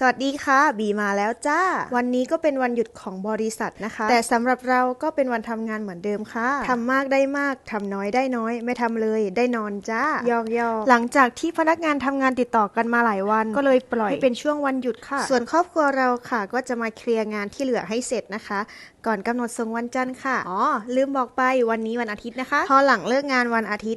สวัสดีค่ะ บีมาแล้วจ้า วันนี้ก็เป็นวันหยุดของบริษัทนะคะ แต่สำหรับเราก็เป็นวันทำงานเหมือนเดิมค่ะทำมากได้มากทำน้อยได้น้อย ไม่ทำเลยได้นอนจ้ายอกยอกหลังจากที่พนักงานทำงานติดต่อกันมาหลายวัน ก็เลยปล่อยให้เป็นช่วงวันหยุดค่ะ ส่วนครอบครัวเราค่ะ ก็จะมาเคลียร์งานที่เหลือให้เสร็จนะคะ ก่อนกำหนดส่งวันจันทร์ค่ะอ๋อลืมบอกไปวันนี้วันอาทิตย์นะคะ พอหลังเลิกงานวันอาทิต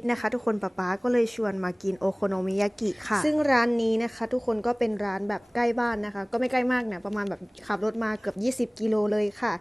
ย์นะคะ ทุกคนป๊าป๊าก็เลยชวนมากินโอโคโนมิยากิค่ะ ซึ่งร้านนี้นะคะ ทุกคนก็เป็นร้านแบบใกล้บ้านนะคะ ก็ไม่ใกล้มากนะประมาณแบบขับรถมาเกือบ 20 กิโลเลยค่ะ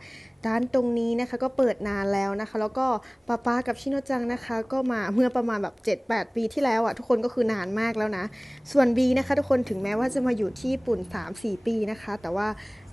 ร้านตรงนี้นะคะก็เปิดนานแล้วนะคะ แล้วก็ป๊าป๊ากับชิโนจังนะคะ ก็มาเมื่อประมาณแบบ 7-8 ปีที่แล้วอะทุกคนก็คือนานมากแล้วนะ ส่วน B นะคะทุกคนถึงแม้ว่าจะมาอยู่ที่ญี่ปุ่น 3-4 ปีนะคะ แต่ว่า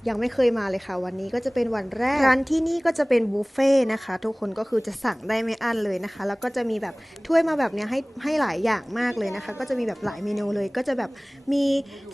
ยังไม่เคยมาเลยค่ะ วันนี้ก็จะเป็นวันแรกร้านที่นี่ก็จะเป็นบุฟเฟ่ต์นะคะ ทุกคนก็คือจะสั่งได้ไม่อั้นเลยนะคะ แล้วก็จะมีแบบถ้วยมาแบบนี้ให้ให้หลายอย่างมากเลยนะคะ ก็จะมีแบบหลายเมนูเลย ก็จะแบบมี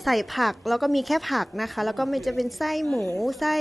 ใส่ผักแล้วก็มีแค่ผักนะคะ แล้วก็ไม่จะเป็นไส้หมูไส้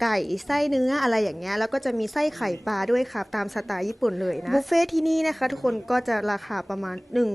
ไก่ไส้เนื้อื้ออะไรอย่างเงี้ยแล้วก็จะมีไส้ไข่ปลาด้วยค่ะตามสไตล์ญี่ปุ่นเลยนะบุฟเฟ่ที่นี่นะคะ ทุกคนก็จะราคาประมาณ 1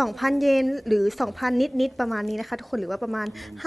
2,000 เยนหรือ 2,000นิดนิด ๆ ประมาณนี้นะคะทุกคนหรือว่าประมาณ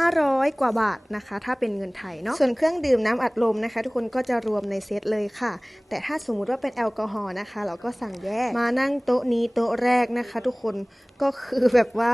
500 กว่าบาทนะคะ ถ้าเป็นเงินไทยเนาะส่วนเครื่องดื่มน้ำอัดลมนะคะ ทุกคนก็จะรวมในเซตเลยค่ะ แต่ถ้าสมมุติว่าเป็นแอลกอฮอล์นะคะ เราก็สั่งแยกมานั่งโต๊ะนี้โต๊ะแรกนะคะ ทุกคนก็คือแบบว่า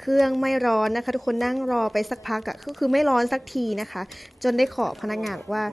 เครื่องไม่ร้อนนะคะ ทุกคนนั่งรอไปสักพักอะก็คือไม่ร้อนสักทีนะคะ จนได้ขอพนักงานว่า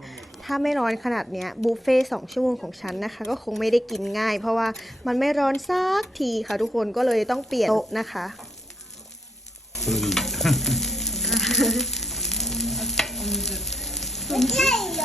ถ้าไม่ร้อนขนาดนี้บุฟเฟ่สองชั่วโมงของฉันนะคะ ก็คงไม่ได้กินง่าย เพราะว่ามันไม่ร้อนสักทีค่ะทุกคนก็เลยต้องเปลี่ยนโต๊ะนะคะไม่ย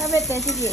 食べて次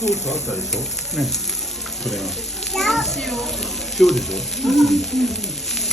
ソースあったでしょ？ね。これは。塩。でしょ？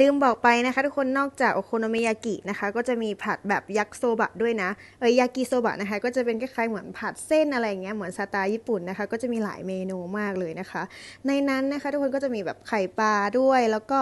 ลืมบอกไปนะคะ ทุกคนนอกจากโอโคโนมิยากินะคะ ก็จะมีผัดแบบยักษ์โซบะด้วยนะเออยากิโซบะนะคะ ก็จะเป็นคล้ายๆเหมือนผัดเส้นอะไรอย่างเงี้ยเหมือนสไตล์ญี่ปุ่นนะคะ ก็จะมีหลายเมนูมากเลยนะคะ ในนั้นนะคะ ทุกคนก็จะมีแบบไข่ปลาด้วย แล้วก็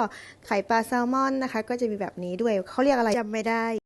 ไข่ปลาแซลมอนนะคะ ก็จะมีแบบนี้ด้วยเขาเรียกอะไรจำไม่ได้